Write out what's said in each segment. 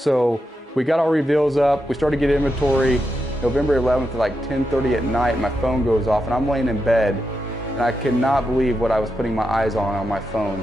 So we got our reveals up, we started getting inventory. November 11th at like 10.30 at night, my phone goes off and I'm laying in bed and I cannot believe what I was putting my eyes on on my phone.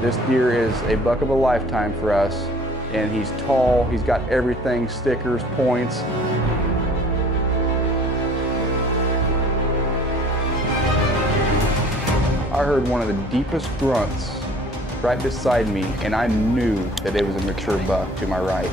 This deer is a buck of a lifetime for us and he's tall, he's got everything, stickers, points. I heard one of the deepest grunts right beside me, and I knew that it was a mature buck to my right.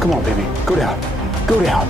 Come on, baby, go down, go down.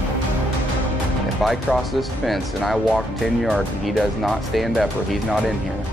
If I cross this fence and I walk 10 yards and he does not stand up or he's not in here,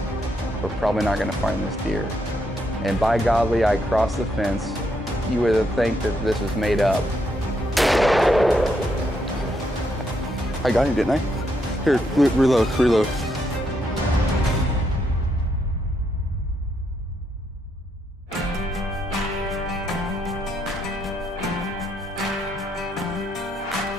we're probably not gonna find this deer. And by godly, I crossed the fence. You would think that this was made up. I got him, didn't I? Here, re reload, reload.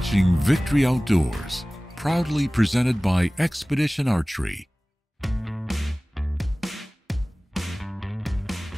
Watching Victory Outdoors, proudly presented by Expedition Archery.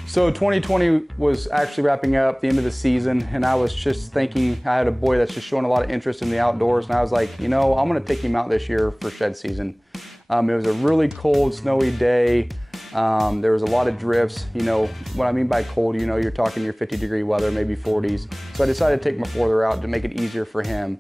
So 2020 was actually wrapping up the end of the season and I was just thinking, I had a boy that's just showing a lot of interest in the outdoors and I was like, you know, I'm gonna take him out this year for shed season. Um, it was a really cold, snowy day. Um, there was a lot of drifts. You know, what I mean by cold, you know, you're talking your 50 degree weather, maybe 40s. So I decided to take my four out to make it easier for him.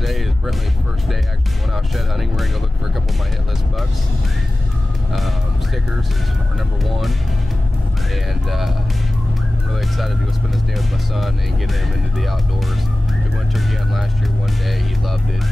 Today is Brentley's first day actually going out shed hunting. We're gonna go look for a couple of my hit list bucks. Um, stickers is our number one. And uh, I'm really excited to go spend this day with my son and get him into the outdoors. We went turkey hunting last year one day, he loved it.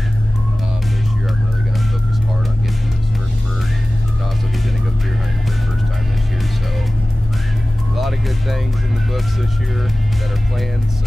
A lot of good things in the books this year that are planned. So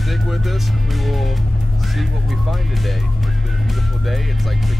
stick with us. We will see what we find today. It's been a beautiful day. It's like 50,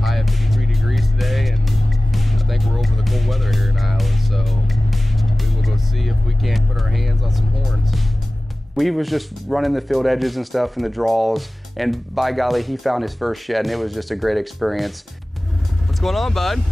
high of 53 degrees today, and I think we're over the cold weather here in Iowa. So we will go see if we can't put our hands on some horns. We was just running the field edges and stuff and the draws, and by golly, he found his first shed, and it was just a great experience. What's going on, bud?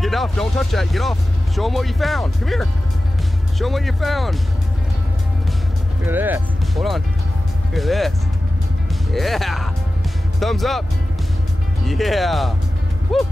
Get off. Don't touch that. Get off. Show them what you found. Come here. Show them what you found. Look at this. Hold on. Look at this. Yeah. Thumbs up. Yeah. Woo.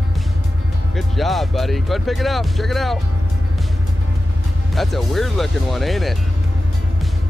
Good job, buddy. Go ahead and pick it up. Check it out. That's a weird looking one, ain't it?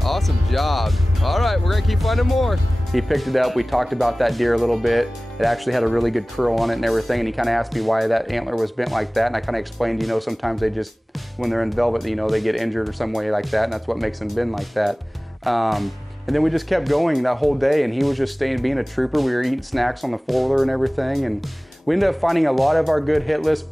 Awesome job. All right, we're gonna keep finding more. He picked it up, we talked about that deer a little bit. It actually had a really good curl on it and everything, and he kind of asked me why that antler was bent like that, and I kind of explained, you know, sometimes they just, when they're in velvet, you know, they get injured or some way like that, and that's what makes them bend like that. Um, and then we just kept going that whole day, and he was just staying, being a trooper. We were eating snacks on the four-wheeler and everything, and we ended up finding a lot of our good hit list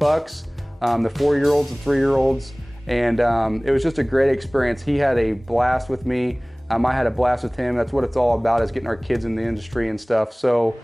bucks, um, the four-year-olds and three-year-olds, and um, it was just a great experience. He had a blast with me. Um, I had a blast with him. That's what it's all about is getting our kids in the industry and stuff. So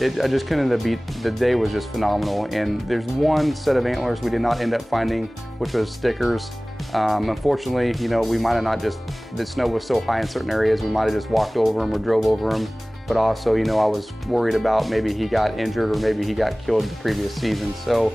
it, I just couldn't beat, the day was just phenomenal. And there's one set of antlers we did not end up finding, which was stickers. Um, unfortunately, you know, we might have not just, the snow was so high in certain areas, we might have just walked over them or drove over them. But also, you know, I was worried about maybe he got injured or maybe he got killed the previous season. So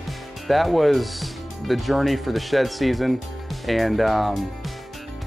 that was the journey for the shed season and um,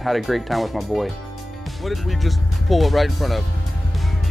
had a great time with my boy. What did we just pull right in front of?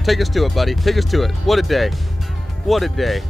Take us to it, buddy. Take us to it. What a day. What a day.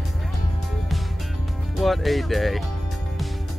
What a day.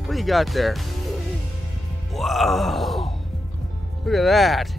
What do you got there? Whoa. Look at that.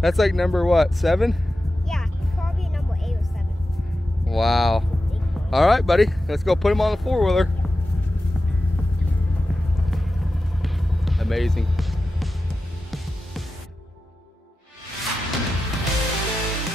That's like number what, seven? Yeah, probably number eight or seven. Wow. All right, buddy. Let's go put him on the four-wheeler. Amazing.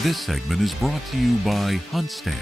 This segment is brought to you by HuntStand.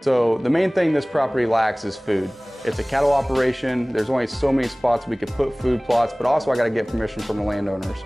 So the main thing this property lacks is food. It's a cattle operation. There's only so many spots we could put food plots, but also I got to get permission from the landowners.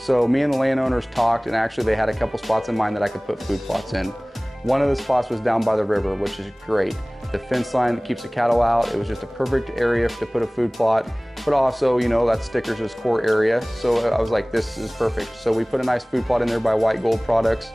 So me and the landowners talked and actually they had a couple spots in mind that I could put food plots in. One of the spots was down by the river, which is great. The fence line that keeps the cattle out, it was just a perfect area to put a food plot, but also, you know, that's Stickers' is core area. So I was like, this is perfect. So we put a nice food plot in there by White Gold Products.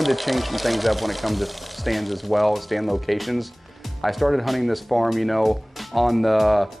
Wanted to change some things up when it comes to stands as well, stand locations. I started hunting this farm, you know, on the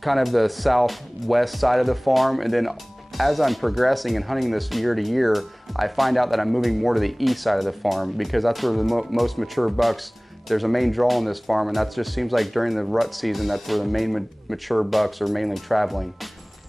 kind of the southwest side of the farm. And then as I'm progressing and hunting this year to year, I find out that I'm moving more to the east side of the farm because that's where the mo most mature bucks, there's a main draw on this farm and that just seems like during the rut season, that's where the main ma mature bucks are mainly traveling.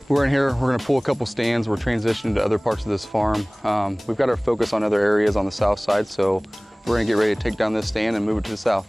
We're in here, we're gonna pull a couple stands. We're transitioning to other parts of this farm. Um, we've got our focus on other areas on the south side, so we're gonna get ready to take down this stand and move it to the south.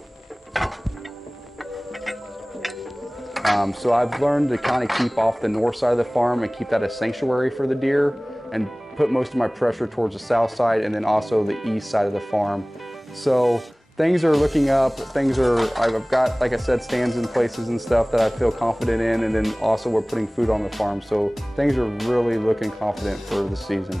Um, so I've learned to kind of keep off the north side of the farm and keep that a sanctuary for the deer and put most of my pressure towards the south side and then also the east side of the farm. So things are looking up, things are, I've got, like I said, stands in places and stuff that I feel confident in and then also we're putting food on the farm. So things are really looking confident for the season.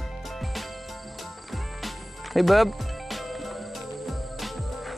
Hey, bub.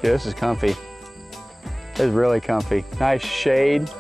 Yeah, this is comfy. It's really comfy. Nice shade.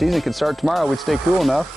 Season could start tomorrow. We'd stay cool enough.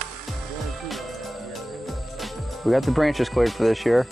We got the branches cleared for this year.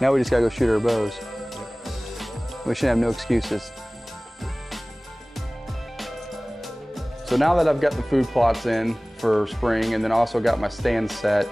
Now we just gotta go shoot our bows. We should have no excuses. So now that I've got the food plots in for spring and then also got my stand set,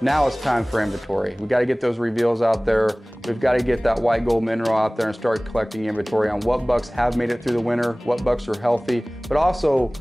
now it's time for inventory. We gotta get those reveals out there. We've gotta get that white gold mineral out there and start collecting inventory on what bucks have made it through the winter, what bucks are healthy, but also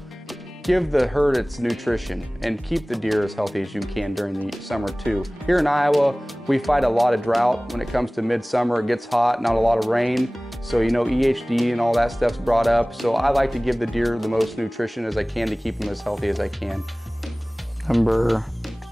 give the herd its nutrition and keep the deer as healthy as you can during the summer too. Here in Iowa, we fight a lot of drought when it comes to midsummer. It gets hot, not a lot of rain. So, you know, EHD and all that stuff's brought up. So I like to give the deer the most nutrition as I can to keep them as healthy as I can. Number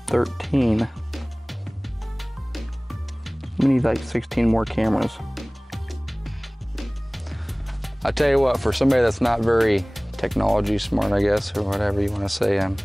13. We need like 16 more cameras. I tell you what, for somebody that's not very technology smart, I guess, or whatever you want to say, um,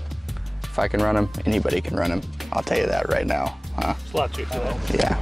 if I can run them, anybody can run them. I'll tell you that right now. Huh? It's a lot to that. Yeah.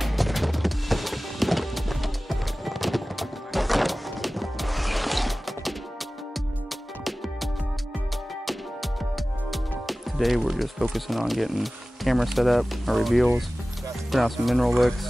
Today we're just focusing on getting camera set up, our reveals, putting out some mineral looks,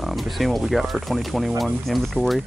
um, just seeing what we got for 2021 inventory.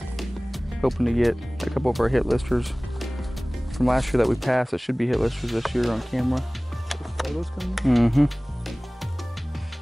Hoping to get a couple of our hit listers from last year that we passed that should be hit listers this year on camera. Mm-hmm.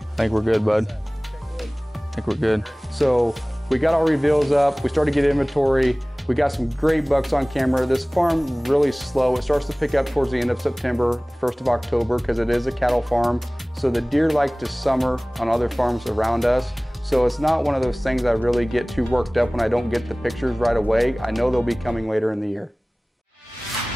I think we're good, bud. I think we're good. So we got our reveals up. We started to get inventory. We got some great bucks on camera. This farm really slow. It starts to pick up towards the end of September, 1st of October, because it is a cattle farm. So the deer like to summer on other farms around us. So it's not one of those things I really get too worked up when I don't get the pictures right away. I know they'll be coming later in the year.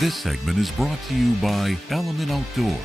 This segment is brought to you by Element Outdoors.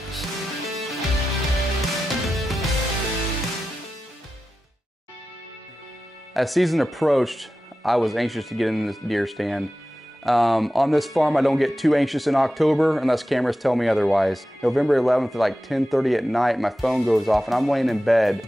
As season approached, I was anxious to get in this deer stand. Um, on this farm, I don't get too anxious in October unless cameras tell me otherwise. November 11th at like 10.30 at night, my phone goes off and I'm laying in bed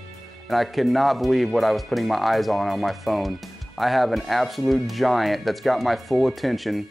and I cannot believe what I was putting my eyes on on my phone. I have an absolute giant that's got my full attention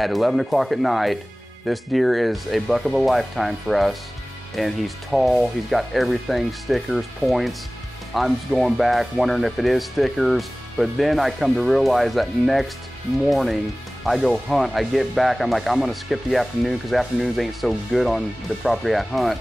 at 11 o'clock at night. This deer is a buck of a lifetime for us and he's tall, he's got everything, stickers, points, I'm just going back wondering if it is stickers, but then I come to realize that next morning I go hunt, I get back, I'm like, I'm gonna skip the afternoon because afternoons ain't so good on the property I hunt.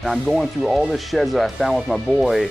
And I'm going through all the sheds that I found with my boy.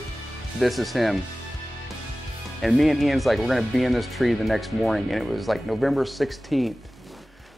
This is him. And me and Ian's like, we're gonna be in this tree the next morning. And it was like November 16th.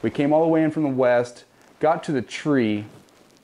We came all the way in from the west, got to the tree,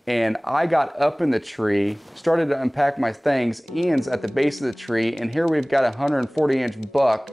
and I got up in the tree, started to unpack my things. Ian's at the base of the tree, and here we've got a 140 inch buck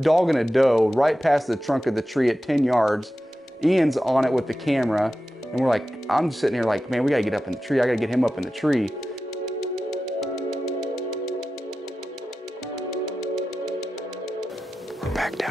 dogging a doe right past the trunk of the tree at 10 yards. Ian's on it with the camera, and we're like, I'm sitting here like, man, we gotta get up in the tree. I gotta get him up in the tree.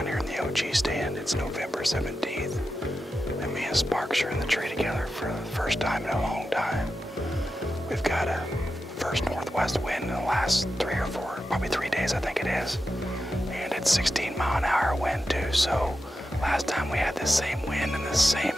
Down here in the OG stand. It's November 17th. And me and Sparks are in the tree together for the first time in a long time. We've got a first northwest wind in the last three or four, probably three days, I think it is. And it's 16 mile an hour wind too. So last time we had this same wind and this same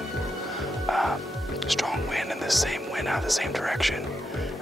um, strong wind and this same wind out of the same direction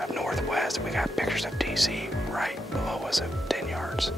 of northwest. We got pictures of TC right below us at 10 yards.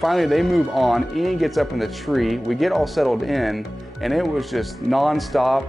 Finally, they move on. Ian gets up in the tree. We get all settled in, and it was just nonstop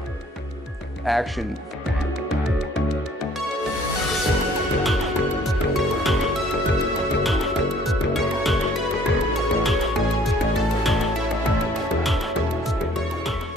action.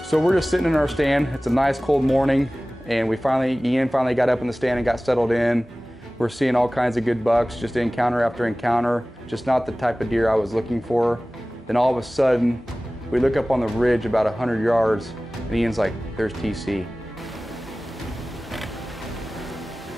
So we're just sitting in our stand. It's a nice cold morning, and we finally, Ian finally got up in the stand and got settled in. We're seeing all kinds of good bucks, just encounter after encounter, just not the type of deer I was looking for. Then all of a sudden, we look up on the ridge about 100 yards, and Ian's like, there's TC.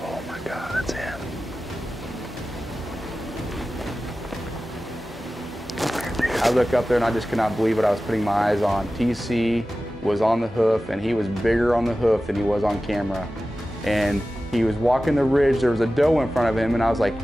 Oh my God, that's him. I look up there and I just could not believe what I was putting my eyes on. TC was on the hoof and he was bigger on the hoof than he was on camera. And he was walking the ridge, there was a doe in front of him and I was like,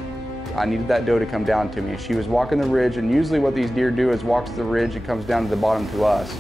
I needed that doe to come down to me. She was walking the ridge and usually what these deer do is walks the ridge and comes down to the bottom to us.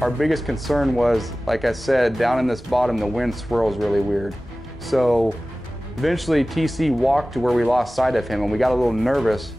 Our biggest concern was, like I said, down in this bottom, the wind swirls really weird. So eventually TC walked to where we lost sight of him and we got a little nervous.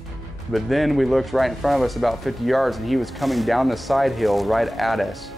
But then we looked right in front of us about 50 yards and he was coming down the side hill right at us.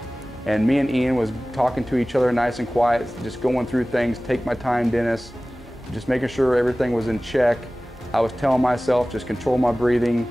And me and Ian was talking to each other nice and quiet, just going through things, take my time, Dennis, just making sure everything was in check. I was telling myself, just control my breathing,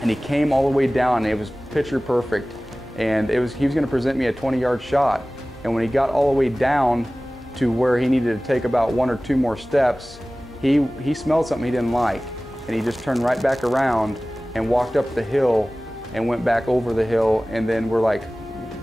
and he came all the way down and it was picture perfect and it was he was going to present me a 20 yard shot. And when he got all the way down to where he needed to take about one or two more steps he he smelled something he didn't like. And he just turned right back around and walked up the hill and went back over the hill. And then we're like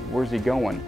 where's he going?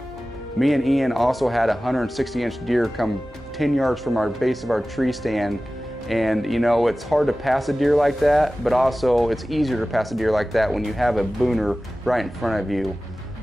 Me and Ian also had a 160 inch deer come 10 yards from our base of our tree stand. And you know, it's hard to pass a deer like that, but also it's easier to pass a deer like that when you have a booner right in front of you.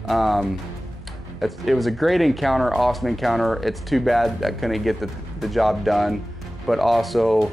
Um, it was a great encounter, awesome encounter. It's too bad I couldn't get the, the job done, but also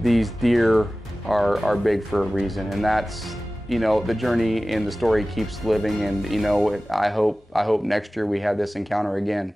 these deer are, are big for a reason, and that's you know the journey and the story keeps living. And you know, it, I hope I hope next year we have this encounter again.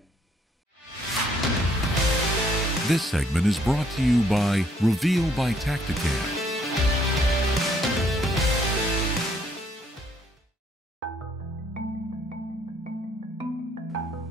This segment is brought to you by Reveal by Tacticam.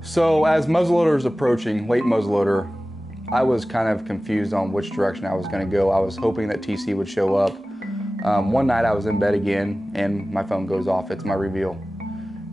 So as muzzleloader is approaching, late muzzleloader, I was kind of confused on which direction I was going to go. I was hoping that TC would show up. Um, one night I was in bed again and my phone goes off. It's my reveal.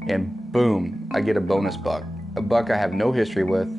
And boom, I get a bonus buck. A buck I have no history with,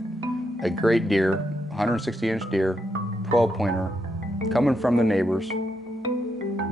a great deer, 160 inch deer, 12 pointer, coming from the neighbors.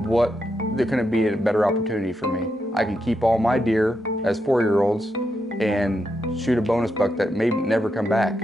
What, there couldn't be a better opportunity for me. I can keep all my deer as four-year-olds and shoot a bonus buck that may never come back.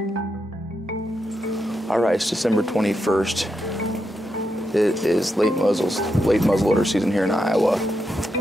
All right, it's December 21st. It is late muzzles, late muzzleloader season here in Iowa.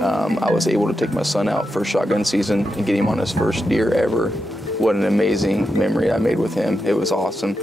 Um, I was able to take my son out for shotgun season and get him on his first deer ever. What an amazing memory I made with him. It was awesome.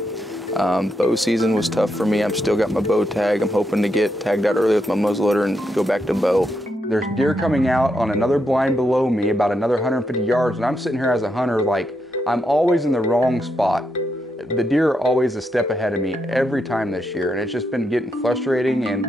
Um, bow season was tough for me. I'm still got my bow tag. I'm hoping to get tagged out early with my muzzleloader and go back to bow. There's deer coming out on another blind below me, about another 150 yards, and I'm sitting here as a hunter like I'm always in the wrong spot. The deer are always a step ahead of me every time this year, and it's just been getting frustrating. And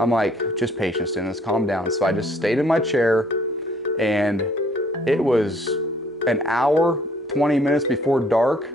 I'm like, just patience, Dennis, calm down. So I just stayed in my chair, and it was an hour, 20 minutes before dark.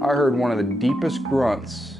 I heard one of the deepest grunts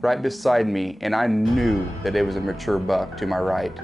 right beside me, and I knew that it was a mature buck to my right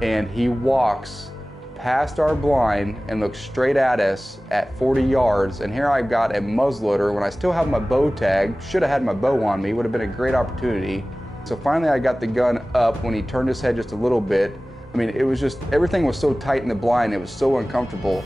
and he walks past our blind and looks straight at us at 40 yards. And here I've got a muzzleloader when I still have my bow tag. Should have had my bow on me, would have been a great opportunity. So finally I got the gun up when he turned his head just a little bit. I mean, it was just, everything was so tight in the blind, it was so uncomfortable.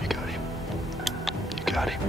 You got him. You got him.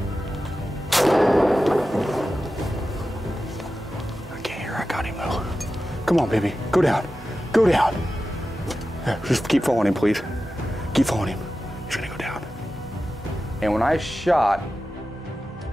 I can't hear. I got him though. Come on, baby. Go down. Go down. Just keep following him, please. Keep following him. He's gonna go down. And when I shot,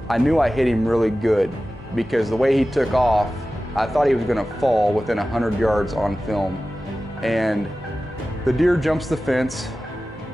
I knew I hit him really good because the way he took off, I thought he was gonna fall within 100 yards on film. And the deer jumps the fence.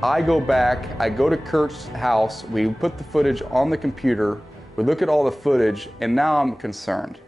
I go back, I go to Kurt's house, we put the footage on the computer, we look at all the footage, and now I'm concerned.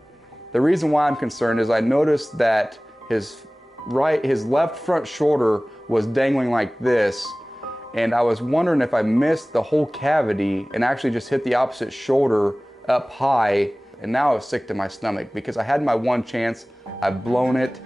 The reason why I'm concerned is I noticed that his right, his left front shoulder was dangling like this. And I was wondering if I missed the whole cavity and actually just hit the opposite shoulder up high. And now I was sick to my stomach because I had my one chance. I've blown it.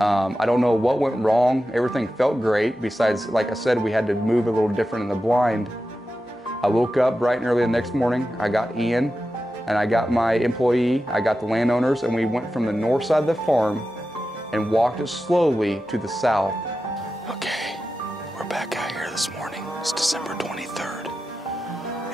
Um, I don't know what went wrong. Everything felt great. Besides, like I said, we had to move a little different in the blind. I woke up bright and early the next morning. I got Ian and I got my employee, I got the landowners, and we went from the north side of the farm and walked it slowly to the south. Okay, we're back out here this morning. It's December 23rd.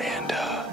And uh,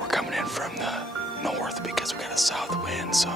we're coming in from the north because we got a south wind, so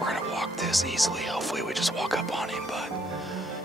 we're gonna walk this easily. Hopefully, we just walk up on him, but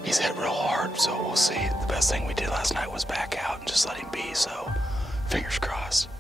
he's hit real hard, so we'll see. The best thing we did last night was back out and just let him be, so fingers crossed.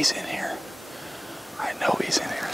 He's in here. I know he's in here.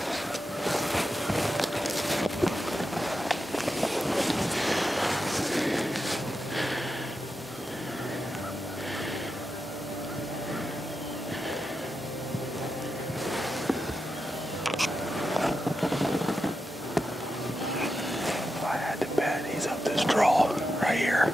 If I had to bet, he's up this draw right here.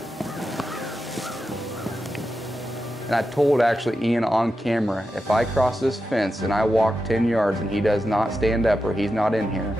And I told actually Ian on camera, if I cross this fence and I walk 10 yards and he does not stand up or he's not in here,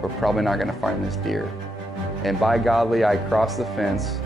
we're probably not gonna find this deer. And by godly, I crossed the fence.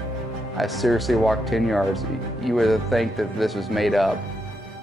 I seriously walked 10 yards. You would think that this was made up.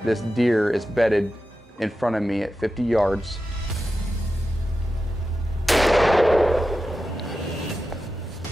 This deer is bedded in front of me at 50 yards.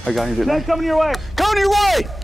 I got him, didn't I? coming your way. Coming your way!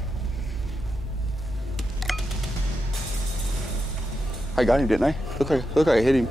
I got him, didn't I? Look like, look like I hit him.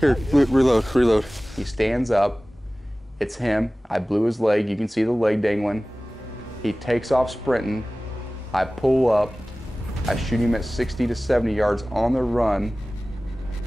Here, re- reload, reload. He stands up. It's him. I blew his leg. You can see the leg dangling. He takes off sprinting. I pull up. I shoot him at 60 to 70 yards on the run.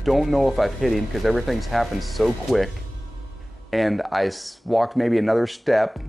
Don't know if I've hit him because everything's happened so quick. And I walked maybe another step,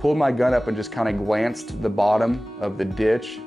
pulled my gun up and just kind of glanced the bottom of the ditch.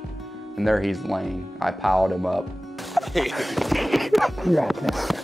And there he's laying. I piled him up.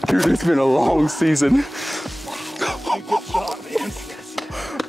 Dude, it's been a long season.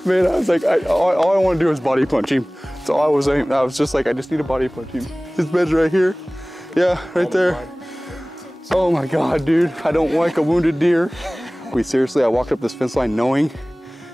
Man, I was like, I, all, all I want to do is body punch him. That's all I was aiming. I was just like, I just need a body punch him. His bed's right here. Yeah, right there. Oh my God, dude. I don't like a wounded deer. We seriously, I walked up this fence line knowing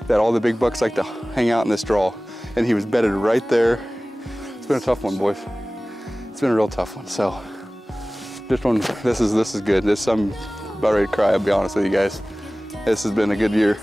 that all the big bucks like to hang out in this draw. and he was bedded right there. It's been a tough one, boys. It's been a real tough one. So this one, this is this is good. This I'm about ready to cry. I'll be honest with you guys. This has been a good year.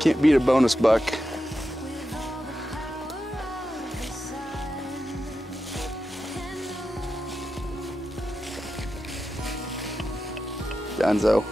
Can't beat a bonus buck. Dunzo.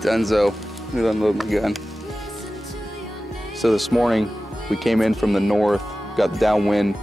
Dunzo. Me unload my gun. So this morning, we came in from the north, got downwind,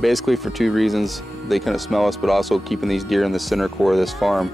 basically for two reasons. They couldn't smell us, but also keeping these deer in the center core of this farm.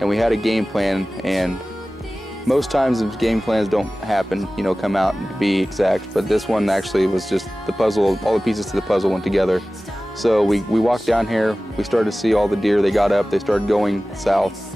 And we had a game plan, and most times the game plans don't happen, you know, come out and be exact, but this one actually was just the puzzle, all the pieces to the puzzle went together. So we, we walked down here, we started to see all the deer, they got up, they started going south,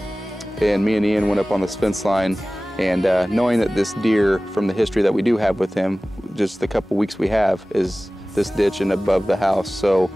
and me and Ian went up on this fence line, and uh, knowing that this deer, from the history that we do have with him, just the couple weeks we have, is this ditch and above the house. So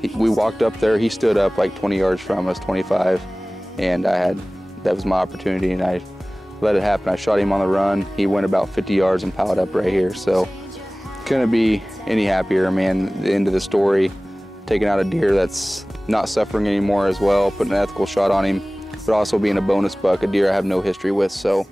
he, we walked up there, he stood up like 20 yards from us, 25, and I had, that was my opportunity, and I let it happen. I shot him on the run. He went about 50 yards and piled up right here. So couldn't be any happier, man. The end of the story, taking out a deer that's not suffering anymore as well, putting an ethical shot on him, but also being a bonus buck, a deer I have no history with. So